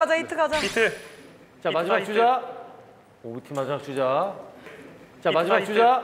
가자 히트 가자. 히트. 자 마지막 히트. 주자. OB팀 마지막 주자. 자 마지막 히트. 주자.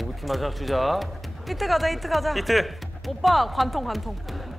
OB팀 마지막 주자. 히트 가자 히트 가자. 히트. 오빠 관통 관통.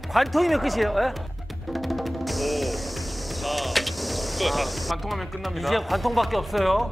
관통이면 끝이에요. 예? 관통하면 끝납니다. 이제 관통밖에 없어요.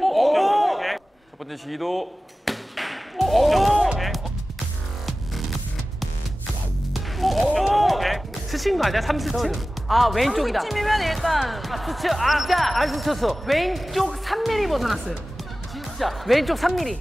오케이. 첫 번째 시도. 오케이. 오 스친 거 아니야? 삼스친? 아 왼쪽이다. 팀이면 일단 스치 아, 진짜. 안 스쳤어. 왼쪽 3mm 벗어났어요. 진짜. 왼쪽 3mm.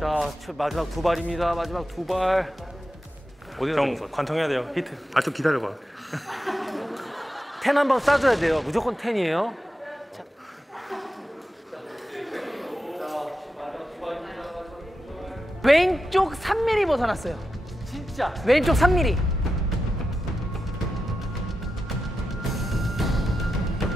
자, 첫 마지막 두 발입니다. 마지막 두 발. 형 관통해야 돼요. 히트. 아 좀 기다려봐. ten 한방 쏴줘야 돼요. 무조건 ten이에요. 왼쪽 3mm 벗어났어요. 진짜. 왼쪽 3mm.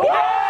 To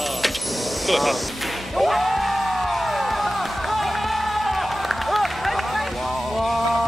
my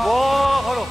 와, 바로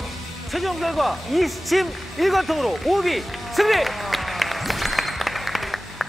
최종 결과 20팀 1관통으로 오비 승리!